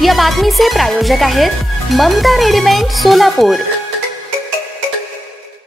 या बातमीचे प्रायोजक आहेत ममता रेडिमेंट सोलापूर.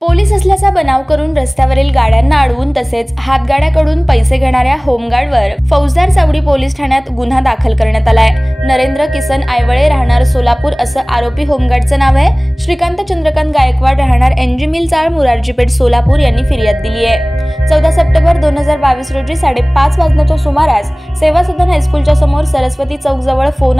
पोलीस असल्याचा बनाव करून रस्त्यावरील गाड्यांना अडवून तसेच हातगाड्याकडून पैसे घेणाऱ्या होमगार्डवर फौजदार चावडी पोलीस ठाण्यात गुन्हा दाखल करण्यात आलाय. नरेंद्र किसन आयवळे राहणार सोलापूर असं आरोपी होमगार्डचं नाव आहे. श्रीकांत चंद्रकांत गायकवाड राहणार एनजी मिल चाळ मुरारजीपेठ सोलापूर यांनी फिर्याद दिली आहे. चौदा सप्टेंबर दोन हजार बावीस रोजी साडेपाच वाजण्याच्या सुमारास सेवा सदन हायस्कूलच्या समोर सरस्वती चौक जवळ फोन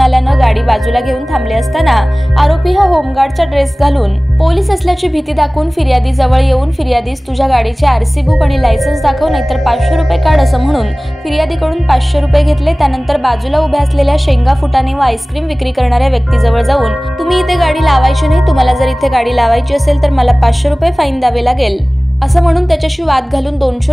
आल्यानं गाडी बाजूला घेऊन थांबले असताना आरोपी हा होमगार्डचा ड्रेस घालून पोलीस असल्याची भीती दाखवून फिर्यादी जवळ येऊन फिर्यादीस तुझ्या गाडीचे आरसी बुक आणि लायसन्स दाखव नाहीतर पाचशे रुपये काढ असं म्हणून. फिर्यादीकडून पाचशे रुपये घेतले त्यानंतर बाजूला उभ्या असलेल्या शेंगा फुटाने व आईस्क्रीम विक्री करणाऱ्या व्यक्तीजवळ जाऊन तुम्ही इथे गाडी लावायची नाही तुम्हाला जर इथे गाडी लावायची असेल तर मला पाचशे रुपये फाईन द्यावे लागेल. असं म्हणून त्याच्याशी वाद घालून दोनशे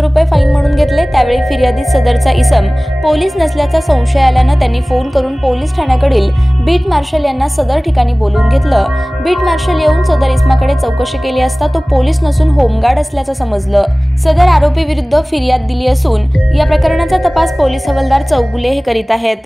रुपये फाईन म्हणून घेतले. त्यावेळी फिर्यादी सदरचा इसम पोलीस नसल्याचा संशय आल्यानं त्यांनी फोन करून पोलीस ठाण्याकडील बीट मार्शल यांना सदर ठिकाणी बोलवून घेतलं. बीट मार्शल येऊन सदर इस्माकडे चौकशी केली असता तो पोलीस नसून होमगार्ड असल्याचं समजलं. सदर आरोपी विरुद्ध फिर्याद दिली असून या प्रकरणाचा तपास पोलीस हवालदार चौगुले हे करीत आहेत.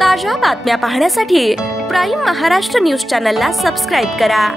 ताज्या बातम्या पाहण्यासाठी प्राईम महाराष्ट्र न्यूज चॅनलला सबस्क्राईब करा.